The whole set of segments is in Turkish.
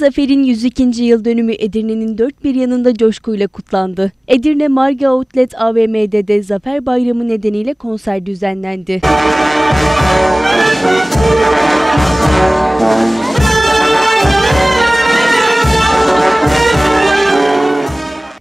Zafer'in 102. yıl dönümü Edirne'nin dört bir yanında coşkuyla kutlandı. Edirne Marga Outlet AVM'de de Zafer Bayramı nedeniyle konser düzenlendi.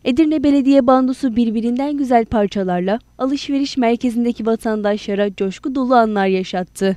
Edirne Belediye Bandosu birbirinden güzel parçalarla alışveriş merkezindeki vatandaşlara coşku dolu anlar yaşattı.